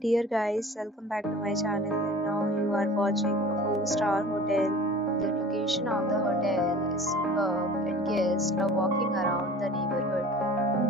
Dear guys, welcome back to my channel and now you are watching a 4-star hotel. The location of the hotel is superb and guests love walking around the neighborhood.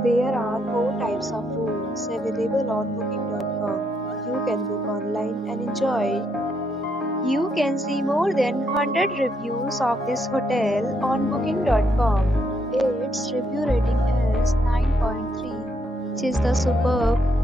There are 4 types of rooms available on booking.com. You can book online and enjoy. You can see more than 100 reviews of this hotel on booking.com. Its review rating is 9.3 which is the superb.